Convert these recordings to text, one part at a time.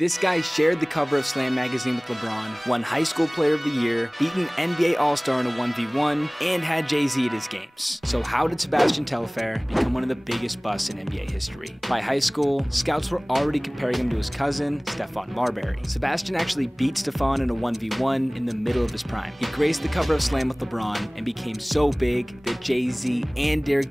This guy shared the cover of Slam magazine with LeBron, won High School Player of the Year, beat an NBA All-Star in a 1v1, and had Jay-Z at his games. So how did Sebastian Telfair become one of the biggest busts in NBA history? By high school, scouts were already comparing him to his cousin, Stephon Marbury. Sebastian actually beat Stephon in a 1v1 in the middle of his prime. He graced the cover of Slam with LeBron and became so big that Jay-Z and Derek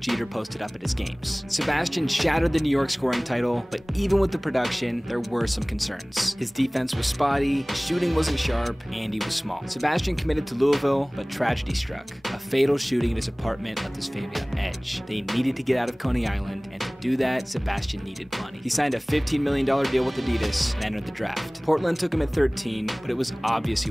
Jeter posted up at his games. Sebastian shattered the New York scoring title, but even with the production, there were some concerns. His defense was spotty, shooting wasn't sharp, and he was small. Sebastian committed to Louisville, but tragedy struck. A fatal shooting at his apartment left his family on edge. They needed to get out of Coney Island, and to do that, Sebastian needed money. He signed a $15 million deal with Adidas and entered the draft. Portland took him at 13, but it was obvious he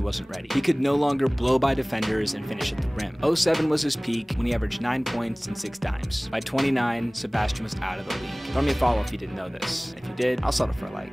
wasn't ready. He could no longer blow by defenders and finish at the rim. 07 was his peak when he averaged 9 points and 6 dimes. By 29, Sebastian was out of the league. Throw me a follow if you didn't know this. If you did, I'll settle for a like.